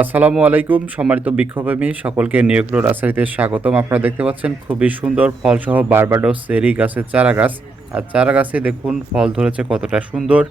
আসসালামু আলাইকুম, সম্মানিত বিক্ষোভপ্রেমী, সকলকে নিয়োগ্র রাসারিতে স্বাগতম। আপনারা দেখতে পাচ্ছেন খুবই সুন্দর ফলসহ বারবাডোস সেরি গাছের চারা গাছ আর চারা গাছে দেখুন, ফল ধরেছে কতটা সুন্দর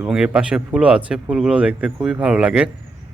এবং এ পাশে ফুলও আছে, ফুলগুলো দেখতে খুবই ভালো লাগে।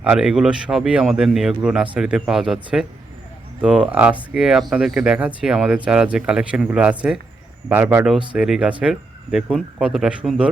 আর এগুলো সবই আমাদের নিয়োগ্র নার্সারিতে পাওয়া যাচ্ছে। তো আজকে আপনাদেরকে দেখাচ্ছি আমাদের চারা যে কালেকশনগুলো আছে, বারবাডোস সেরি গাছের। দেখুন কতটা সুন্দর।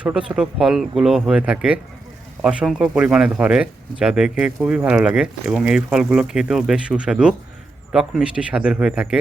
ছোট ছোট ফলগুলো হয়ে থাকে। অসংখ্য পরিমাণে ধরে, যা দেখে খুবই ভালো লাগে এবং এই ফলগুলো খেতেও বেশ সুস্বাদু। টক মিষ্টি স্বাদের হয়ে থাকে।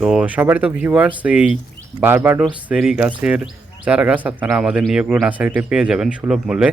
তো সবারই তো ভিউয়ার্স এই বারবাডোস সেরি গাছের চারা গাছ আপনারা আমাদের নিয়োগ্র নার্সারিতে পেয়ে যাবেন সুলভ মূল্যে।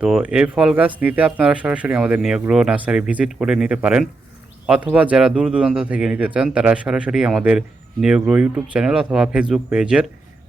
তো এই ফল গাছ নিতে আপনারা সরাসরি আমাদের নিয়োগ্র নার্সারি ভিজিট করে নিতে পারেন। অথবা যারা দূর দূরান্ত থেকে নিতে চান, তারা সরাসরি আমাদের নিয়োগ্র ইউটিউব চ্যানেল অথবা ফেসবুক পেজের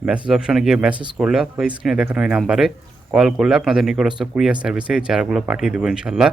মেসেজ অপশনে গিয়ে মেসেজ করলে অথবা স্ক্রিনে দেখানো এই নাম্বারে কল করলে আপনাদের নিকটস্থ কুরিয়ার সার্ভিসে এই চারাগুলো পাঠিয়ে দেবো ইনশাল্লাহ।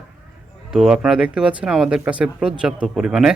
তো আপনারা দেখতে পাচ্ছেন আমাদের কাছে পর্যাপ্ত পরিমাণে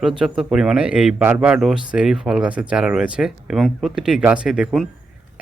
পর্যাপ্ত পরিমাণে এই বারবাডোস সেরি ফল গাছের চারা রয়েছে এবং প্রতিটি গাছে দেখুন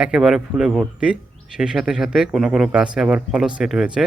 একেবারে ফুলে ভর্তি। সেই সাথে সাথে কোনো কোনো গাছে আবার ফলও সেট হয়েছে,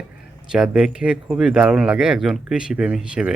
যা দেখে খুবই দারুণ লাগে একজন কৃষিপ্রেমী হিসেবে।